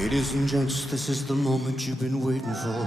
Ladies and gents, this is the moment you've been waiting for.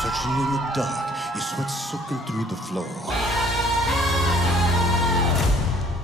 Searching in the dark, your sweat soaking through the floor.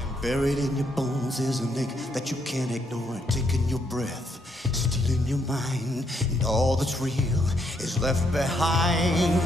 And buried in your bones is an ache that you can't ignore. Taking your breath, stealing your mind, and all that's real is left behind.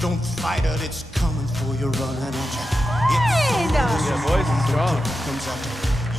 Don't fight it, it's coming for you, running at you. It's Yeah, voice is strong. comes up.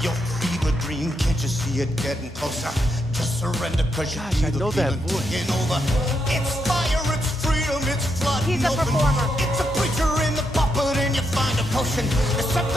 Your fever dream, can't you see it getting closer? Just surrender, cause you Gosh, feel I the know that feeling voice. taking over. It's fire, it's freedom, it's flooding He's a open. performer. It's a preacher in the puppet, and you find a potion. You set